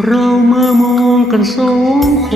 เรามามองกันสองค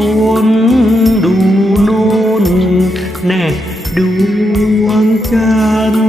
น ดูโน่นแน่ดวงจันทร์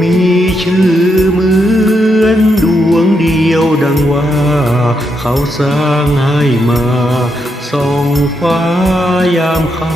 มีชื่อเหมือนดว งเดียวดังว่า เขาสร้างให้มาส่องฟ้ายามค่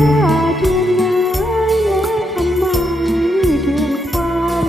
ว่าเดือนร้ายและทำไมเดือนความ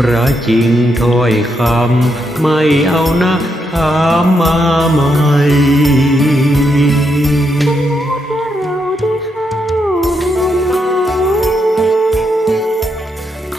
ำระจริงถ้อยคำไม่เอานะถามมาใหม่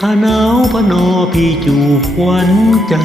ถ้าหนาวพนอพี่จูบหวันใจ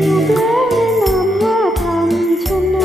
อยู่แล้วแนะนำว่าทำชะไหน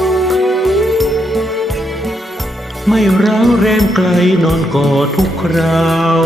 ไม่ร้างแรมไกลนอนกอดทุกคราว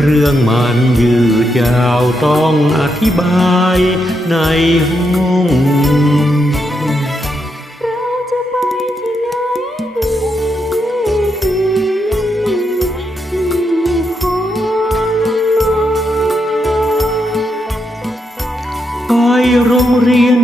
เรื่องมันยืดยาวต้องอธิบายในห้อง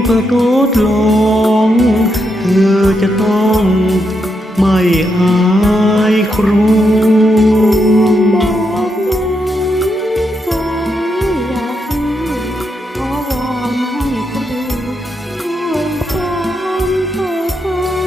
เรียนเพื่อทดลองเธอจะต้องไม่อายครูแบบไหนใจอยากฟังขอวางให้ฟัง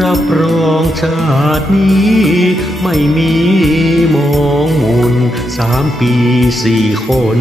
รับรองชาตินี้ไม่มีมองมุนสามปีสี่คน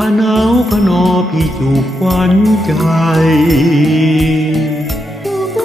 พาหนาวพานอพี่จูบหวันใจถูกล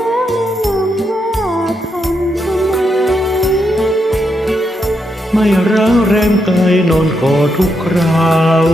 ไม่ร้างแรมไกลนอนกอดทุกคราว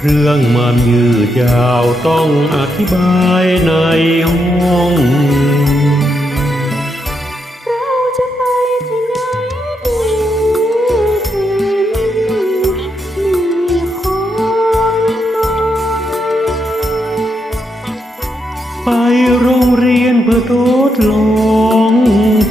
เรื่องมันยืดยาวต้องอธิบายในห้อ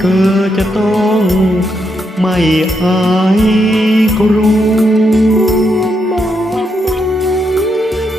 เธอจะต้องไม่อายครู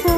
ใจ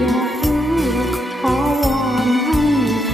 อยากรู้ขอวอนให้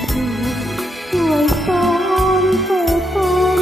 ครูช่วยสอนเปิดฟัง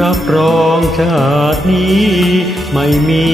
รับรองชาตินี้ไม่มี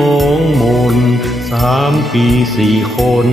มองมนสามปีสี่คน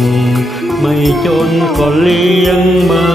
ไม่จนก็เลี้ยงม่โต